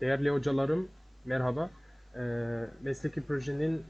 Değerli hocalarım, merhaba. Ee, mesleki projenin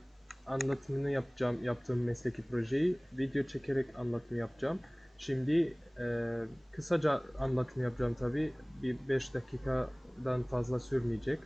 anlatımını yapacağım, yaptığım mesleki projeyi video çekerek anlatım yapacağım. Şimdi e, kısaca anlatım yapacağım tabi. Bir 5 dakikadan fazla sürmeyecek.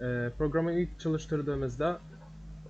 Ee, programı ilk çalıştırdığımızda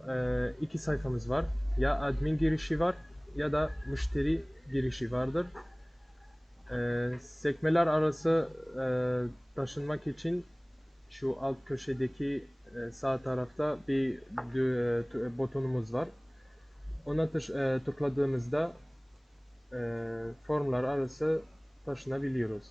e, iki sayfamız var. Ya admin girişi var ya da müşteri girişi vardır. Ee, sekmeler arası e, taşınmak için şu alt köşedeki e, sağ tarafta bir e, tü- butonumuz var. Ona e, tıkladığımızda e, formlar arası taşınabiliyoruz.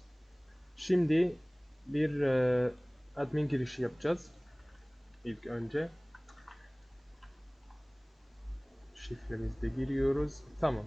Şimdi bir e, admin girişi yapacağız. İlk önce şifremizde giriyoruz. Tamam.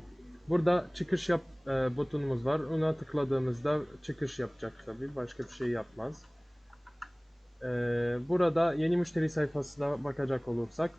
Burada çıkış yap e, butonumuz var. Ona tıkladığımızda çıkış yapacak tabii. Başka bir şey yapmaz. E, burada yeni müşteri sayfasına bakacak olursak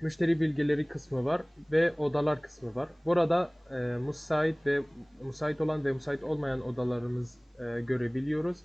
müşteri bilgileri kısmı var ve odalar kısmı var. Burada e, müsait ve müsait olan ve müsait olmayan odalarımız e, görebiliyoruz.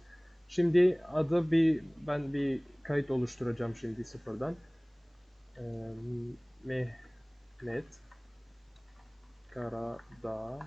Şimdi adı bir ben bir kayıt oluşturacağım şimdi sıfırdan. E, Mehmet Karadağ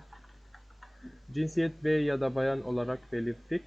Cinsiyet bey ya da bayan olarak belirttik.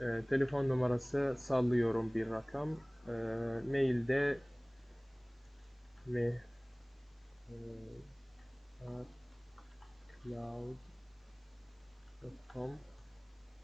E, telefon numarası sallıyorum bir rakam. E, mailde me e, cloud.com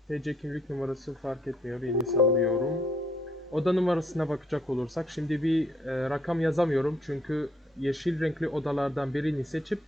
TC kimlik numarası fark etmiyor. Yeni sallıyorum. Oda numarasına bakacak olursak şimdi bir e, rakam yazamıyorum çünkü yeşil renkli odalardan birini seçip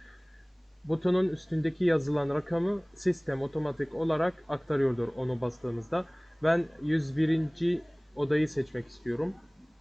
butonun üstündeki yazılan rakamı sistem otomatik olarak aktarıyordur onu bastığımızda. Ben 101. odayı seçmek istiyorum.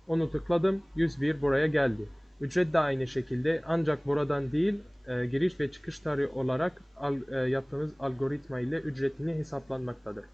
Onu tıkladım. 101 buraya geldi. Ücret de aynı şekilde ancak buradan değil e, giriş ve çıkış tarihi olarak al- e, yaptığımız algoritma ile ücretini hesaplanmaktadır.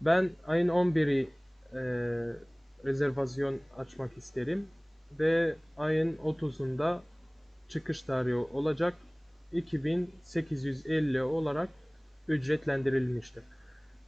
Ben ayın 11'i e, rezervasyon açmak isterim ve ayın 30'unda çıkış tarihi olacak 2850 olarak ücretlendirilmiştir.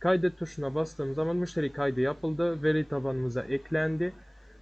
Kaydet tuşuna bastığım zaman müşteri kaydı yapıldı, veri tabanımıza eklendi.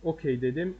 OK dedim.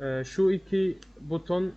Ee, şu iki buton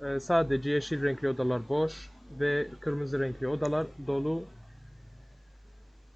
e, sadece yeşil renkli odalar boş ve kırmızı renkli odalar dolu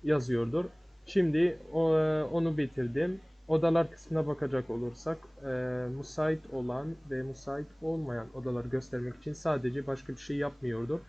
yazıyordur. Şimdi e, onu bitirdim. Odalar kısmına bakacak olursak e, müsait olan ve müsait olmayan odaları göstermek için sadece başka bir şey yapmıyordur.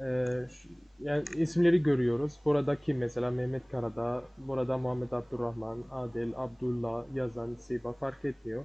E, şu- yani isimleri görüyoruz. Buradaki mesela Mehmet Karadağ, burada Muhammed Abdurrahman, Adel, Abdullah yazan Siba fark etmiyor.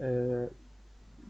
E,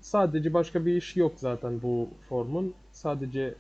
sadece başka bir iş yok zaten bu formun. Sadece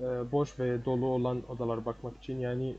e, boş ve dolu olan odalara bakmak için yani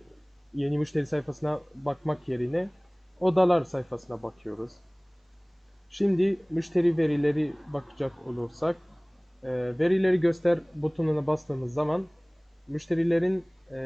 yeni müşteri sayfasına bakmak yerine odalar sayfasına bakıyoruz. Şimdi müşteri verileri bakacak olursak e, verileri göster butonuna bastığımız zaman müşterilerin e,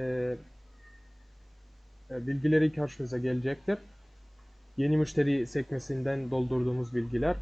e, bilgileri karşımıza gelecektir. Yeni müşteri sekmesinden doldurduğumuz bilgiler.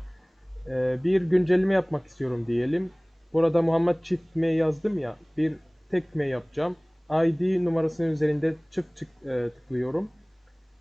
E, bir güncelleme yapmak istiyorum diyelim. Burada Muhammed çift M yazdım ya. Bir tek M yapacağım. ID numarasının üzerinde çık çık e, tıklıyorum.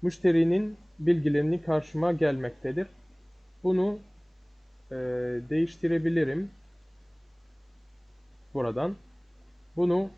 Müşterinin bilgilerini karşıma gelmektedir. Bunu e, değiştirebilirim. Buradan. Bunu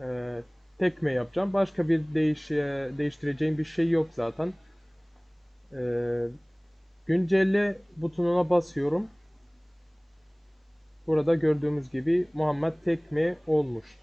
e, tekme yapacağım. Başka bir değiş değiştireceğim bir şey yok zaten. E, güncelle butonuna basıyorum. Burada gördüğümüz gibi Muhammed tekme olmuş.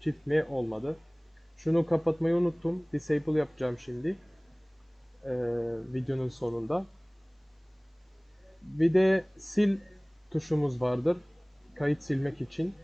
Çift mi olmadı. Şunu kapatmayı unuttum. Disable yapacağım şimdi. Ee, videonun sonunda. Bir de sil tuşumuz vardır. Kayıt silmek için.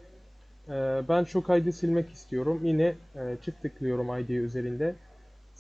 Ee, ben şu kaydı silmek istiyorum. Yine e, çift tıklıyorum ID üzerinde.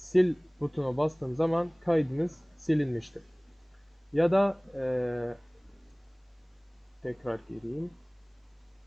Sil butonuna bastığım zaman kaydınız silinmiştir. Ya da e, tekrar gireyim.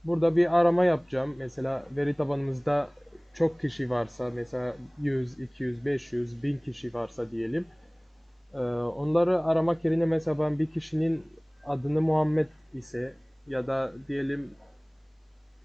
Burada bir arama yapacağım. Mesela veri tabanımızda çok kişi varsa mesela 100, 200, 500, 1000 kişi varsa diyelim. Ee, onları aramak yerine mesela ben bir kişinin adını Muhammed ise ya da diyelim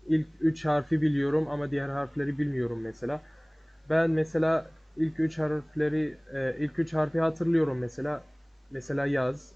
ilk 3 harfi biliyorum ama diğer harfleri bilmiyorum mesela. Ben mesela ilk üç harfleri e, ilk üç harfi hatırlıyorum mesela. Mesela yaz.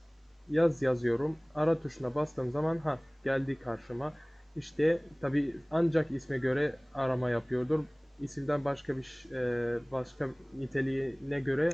Yaz yazıyorum. Ara tuşuna bastığım zaman ha geldi karşıma. İşte tabi ancak isme göre arama yapıyordur. İsimden başka bir e, başka niteliğine göre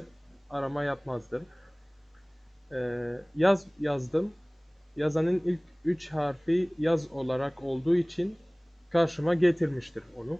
arama yapmazdır. E, yaz yazdım. Yazanın ilk 3 harfi yaz olarak olduğu için karşıma getirmiştir onu.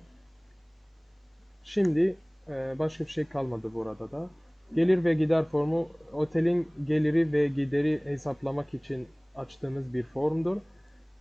Şimdi e, başka bir şey kalmadı burada da. Gelir ve gider formu otelin geliri ve gideri hesaplamak için açtığımız bir formdur.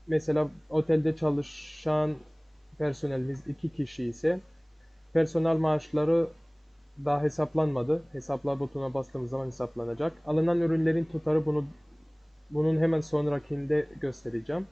Mesela otelde çalışan personelimiz iki kişi ise personel maaşları daha hesaplanmadı. Hesapla butonuna bastığımız zaman hesaplanacak. Alınan ürünlerin tutarı bunu bunun hemen sonrakinde göstereceğim.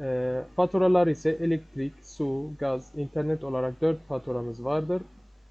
Ee, faturalar ise elektrik, su, gaz, internet olarak 4 faturamız vardır.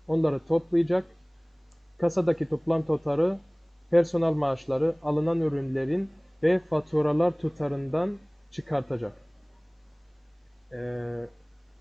Onları toplayacak. Kasadaki toplam tutarı, personel maaşları, alınan ürünlerin ve faturalar tutarından çıkartacak. Ee,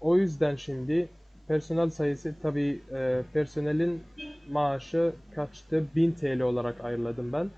o yüzden şimdi personel sayısı tabii e, personelin maaşı kaçtı? 1000 TL olarak ayarladım ben.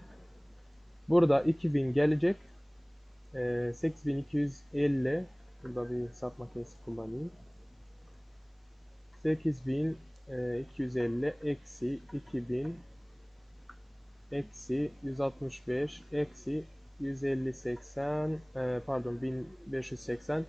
Burada 2000 gelecek. Ee, 8250 burada bir hesap makinesi kullanayım. 8250 eksi 2000 eksi 165 eksi 150 80 e, pardon 1580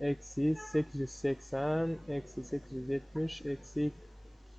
eksi 880 eksi 870 eksi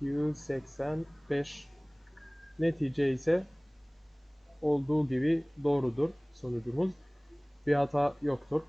285 netice ise olduğu gibi doğrudur sonucumuz. Bir hata yoktur.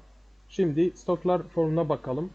Şimdi stoklar formuna bakalım.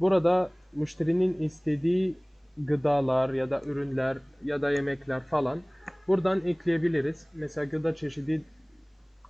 Burada müşterinin istediği gıdalar ya da ürünler ya da yemekler falan buradan ekleyebiliriz. Mesela gıda çeşidi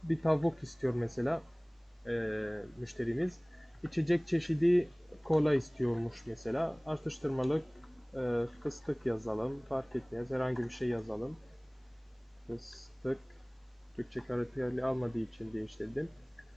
bir tavuk istiyor mesela eee, müşterimiz. İçecek çeşidi kola istiyormuş mesela. Atıştırmalık eee, fıstık yazalım. Fark etmez. Herhangi bir şey yazalım. Fıstık. Türkçe karakteri almadığı için değiştirdim.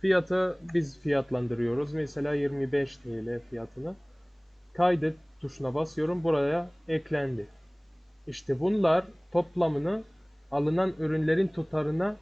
Fiyatı biz fiyatlandırıyoruz. Mesela 25 TL fiyatını. Kaydet tuşuna basıyorum. Buraya eklendi. İşte bunlar toplamını alınan ürünlerin tutarına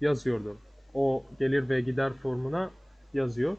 yazıyordu. O gelir ve gider formuna yazıyor.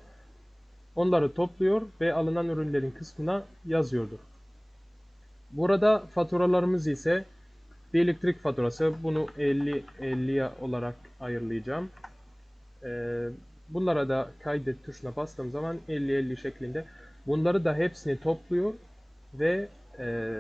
Onları topluyor ve alınan ürünlerin kısmına yazıyordu. Burada faturalarımız ise bir elektrik faturası. Bunu 50 50 olarak ayarlayacağım. Ee, bunlara da kaydet tuşuna bastığım zaman 50-50 şeklinde bunları da hepsini topluyor ve e,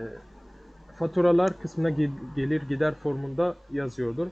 faturalar kısmına gel- gelir gider formunda yazıyordur.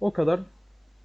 O kadar.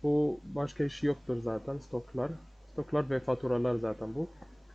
Bu başka işi yoktur zaten stoklar. Stoklar ve faturalar zaten bu.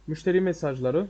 Müşteri mesajları.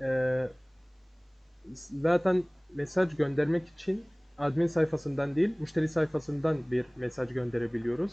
Ee, zaten mesaj göndermek için admin sayfasından değil, müşteri sayfasından bir mesaj gönderebiliyoruz.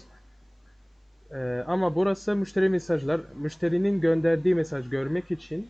Ee, ama burası müşteri mesajlar. Müşterinin gönderdiği mesaj görmek için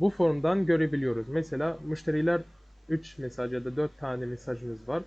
bu formdan görebiliyoruz. Mesela müşteriler 3 mesaj ya da 4 tane mesajımız var.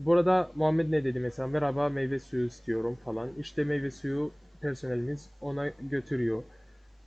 Burada Muhammed ne dedi mesela merhaba meyve suyu istiyorum falan. İşte meyve suyu personelimiz ona götürüyor.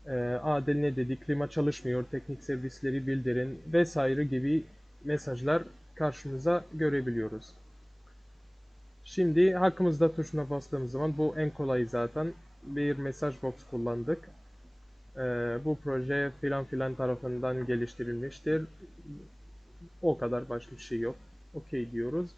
Ee, Adil ne dedi klima çalışmıyor teknik servisleri bildirin vesaire gibi mesajlar karşımıza görebiliyoruz. Şimdi hakkımızda tuşuna bastığımız zaman bu en kolayı zaten bir mesaj box kullandık. Ee, bu proje filan filan tarafından geliştirilmiştir. O kadar başka bir şey yok. Okey diyoruz.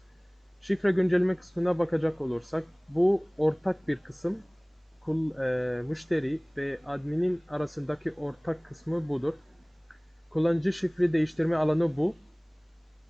Şifre güncelleme kısmına bakacak olursak bu ortak bir kısım. Kul, e, müşteri ve adminin arasındaki ortak kısmı budur. Kullanıcı şifre değiştirme alanı bu.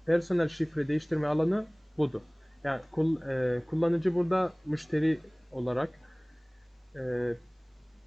Personel şifre değiştirme alanı budur. Yani kul, e, kullanıcı burada müşteri olarak e,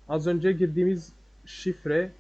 az önce girdiğimiz şifre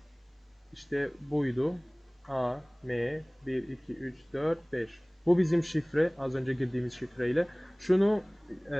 işte buydu. A, M, 1, 2, 3, 4, 5. Bu bizim şifre. Az önce girdiğimiz şifreyle. Şunu e,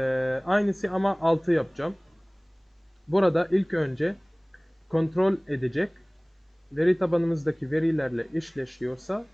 aynısı ama 6 yapacağım. Burada ilk önce kontrol edecek. Veri tabanımızdaki verilerle eşleşiyorsa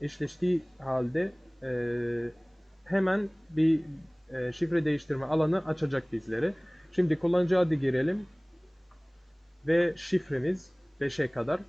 eşleştiği halde e, hemen bir e, şifre değiştirme alanı açacak bizlere. Şimdi kullanıcı adı girelim ve şifremiz 5'e kadar.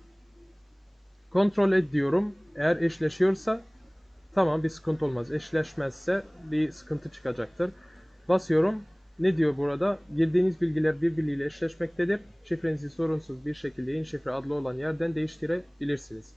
Kontrol et diyorum. Eğer eşleşiyorsa tamam bir sıkıntı olmaz. Eşleşmezse bir sıkıntı çıkacaktır. Basıyorum. Ne diyor burada? Girdiğiniz bilgiler birbiriyle eşleşmektedir. Şifrenizi sorunsuz bir şekilde yeni şifre adlı olan yerden değiştirebilirsiniz.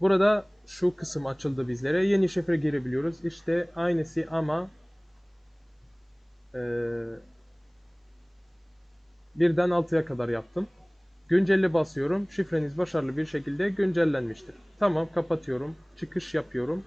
Burada şu kısım açıldı bizlere. Yeni şifre girebiliyoruz. İşte aynısı ama eee birden 6'ya kadar yaptım. Güncelle basıyorum. Şifreniz başarılı bir şekilde güncellenmiştir. Tamam kapatıyorum. Çıkış yapıyorum.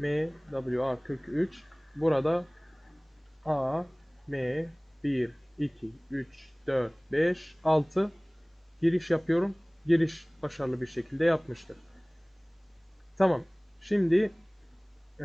MWA43 burada A M 1 2 3 4 5 6 giriş yapıyorum. Giriş başarılı bir şekilde yapmıştır. Tamam. Şimdi e,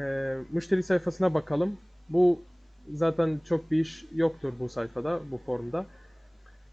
müşteri sayfasına bakalım. Bu zaten çok bir iş yoktur bu sayfada, bu formda.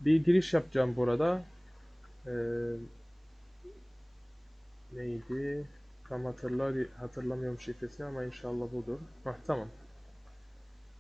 Bir giriş yapacağım burada. Ee, neydi? Tam hatırlar, hatırlamıyorum şifresini ama inşallah budur. Hah, tamam.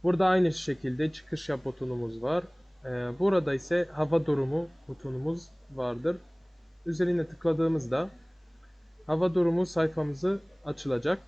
Burada aynı şekilde çıkış yap butonumuz var. Ee, burada ise hava durumu butonumuz vardır. Üzerine tıkladığımızda hava durumu sayfamızı açılacak.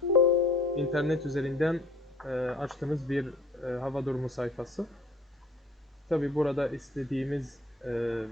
İnternet üzerinden e, açtığımız bir e, hava durumu sayfası. Tabi burada istediğimiz e,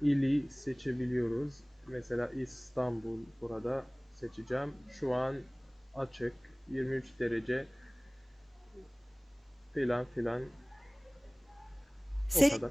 ili seçebiliyoruz. Mesela İstanbul burada seçeceğim. Şu an açık 23 derece filan filan o Se- kadar.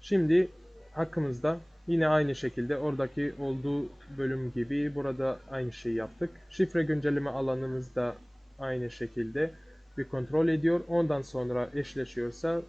Şimdi hakkımızda yine aynı şekilde oradaki olduğu bölüm gibi burada aynı şeyi yaptık. Şifre güncelleme alanımız da aynı şekilde bir kontrol ediyor. Ondan sonra eşleşiyorsa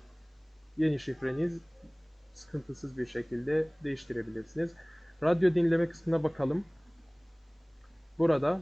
yeni şifreniz sıkıntısız bir şekilde değiştirebilirsiniz. Radyo dinleme kısmına bakalım. Burada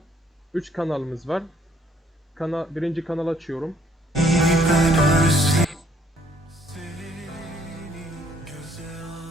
3 kanalımız var. Kana birinci kanal açıyorum.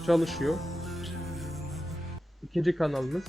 Çalışıyor. İkinci kanalımız.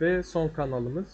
Ve son kanalımız.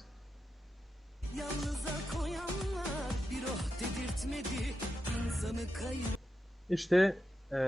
İşte eee,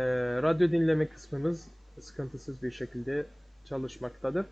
radyo dinleme kısmımız sıkıntısız bir şekilde çalışmaktadır.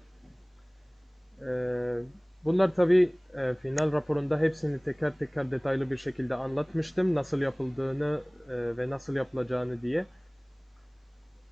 Eee, bunlar tabi final raporunda hepsini teker teker detaylı bir şekilde anlatmıştım. Nasıl yapıldığını eee, ve nasıl yapılacağını diye.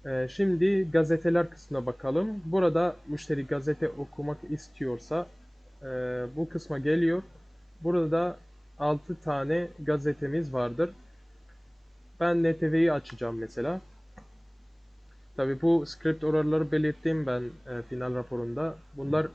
Eee, şimdi gazeteler kısmına bakalım. Burada müşteri gazete okumak istiyorsa eee, bu kısma geliyor. Burada 6 tane gazetemiz vardır. Ben NTV'yi açacağım mesela. Tabi bu script oraları belirttim ben e, final raporunda. Bunlar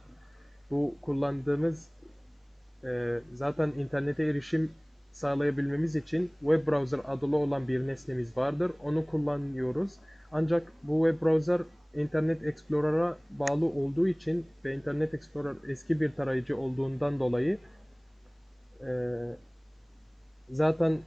bu kullandığımız e, zaten internete erişim sağlayabilmemiz için web browser adlı olan bir nesnemiz vardır. Onu kullanıyoruz. Ancak bu web browser Internet Explorer'a bağlı olduğu için ve Internet Explorer eski bir tarayıcı olduğundan dolayı e, zaten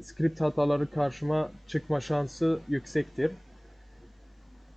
script hataları karşıma çıkma şansı yüksektir.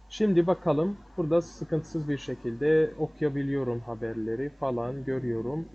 Şimdi bakalım. Burada sıkıntısız bir şekilde okuyabiliyorum haberleri falan görüyorum.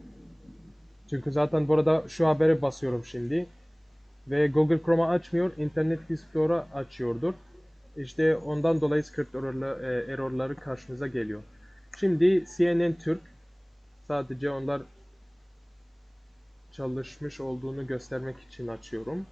Çünkü zaten burada şu habere basıyorum şimdi. Ve Google Chrome'a açmıyor. Internet Explorer'a açıyordur. İşte ondan dolayı script e, errorları karşımıza geliyor. Şimdi CNN Türk sadece onlar çalışmış olduğunu göstermek için açıyorum.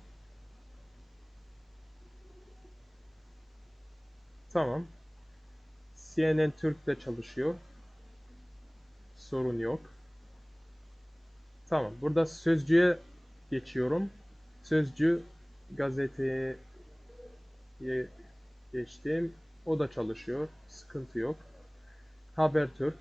Tamam. CNN Türk de çalışıyor. Sorun yok. Tamam. Burada Sözcü'ye geçiyorum. Sözcü gazeteye geçtim. O da çalışıyor. Sıkıntı yok. Habertürk.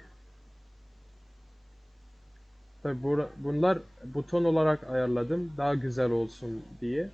Tabi bunlar buton olarak ayarladım. Daha güzel olsun diye.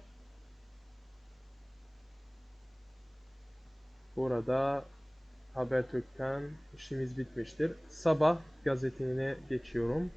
Burada Habertürk'ten işimiz bitmiştir. Sabah gazetine geçiyorum.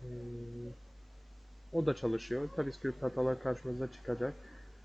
Hmm, O da çalışıyor. Tabi script hatalar karşımıza çıkacak.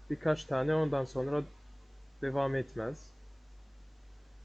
Birkaç tane ondan sonra devam etmez.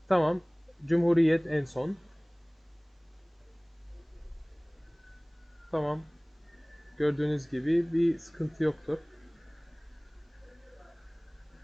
Tamam. Cumhuriyet en son. Tamam. Gördüğünüz gibi bir sıkıntı yoktur.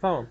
Tamam.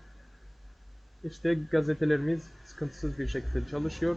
İşte gazetelerimiz sıkıntısız bir şekilde çalışıyor.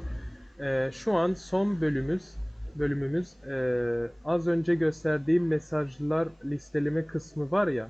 Ee, şu an son bölümümüz bölümümüz ee, az önce gösterdiğim mesajlar listeleme kısmı var ya.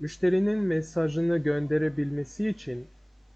Müşterinin mesajını gönderebilmesi için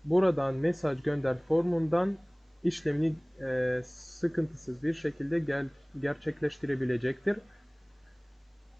buradan mesaj gönder formundan işlemini ee, sıkıntısız bir şekilde gel gerçekleştirebilecektir.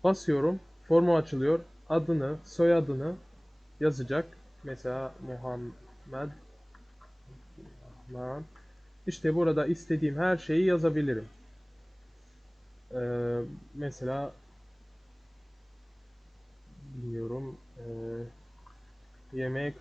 Basıyorum. Formu açılıyor. Adını, soyadını yazacak. Mesela Muhammed Rahman. İşte burada istediğim her şeyi yazabilirim. Ee, mesela bilmiyorum ee, yemek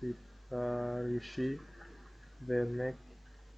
siparişi vermek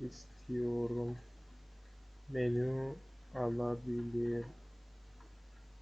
istiyorum. Menü alabilir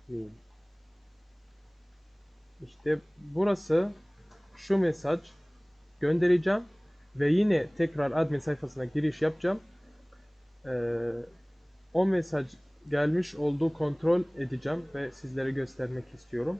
miyim? İşte burası şu mesaj göndereceğim ve yine tekrar admin sayfasına giriş yapacağım. Ee, o mesaj gelmiş olduğu kontrol edeceğim ve sizlere göstermek istiyorum.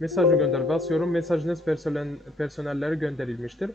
Mesajı gönder basıyorum. Mesajınız personel, personellere gönderilmiştir.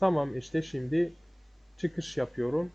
Tamam işte şimdi çıkış yapıyorum.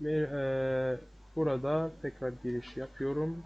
Ve, eee, burada tekrar giriş yapıyorum.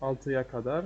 6'ya kadar.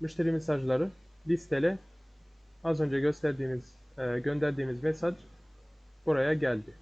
Müşteri mesajları listele. Az önce gösterdiğimiz, eee, gönderdiğimiz mesaj buraya geldi.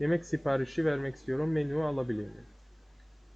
Yemek siparişi vermek istiyorum. Menü alabilir miyim?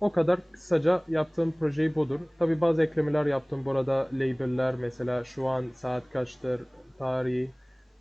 O kadar kısaca yaptığım projeyi budur. Tabi bazı eklemeler yaptım. Burada label'ler mesela şu an saat kaçtır, tarihi,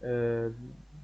eee,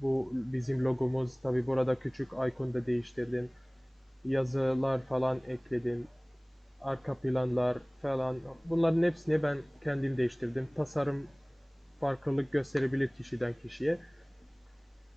bu bizim logomuz. Tabi burada küçük icon da değiştirdim. Yazılar falan ekledim. Arka planlar falan. Bunların hepsini ben kendim değiştirdim. Tasarım farklılık gösterebilir kişiden kişiye.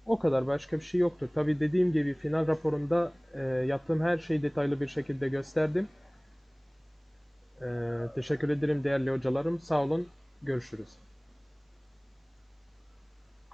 O kadar başka bir şey yoktur. Tabi dediğim gibi final raporunda e, yaptığım her şeyi detaylı bir şekilde gösterdim. E, teşekkür ederim değerli hocalarım. Sağ olun. Görüşürüz.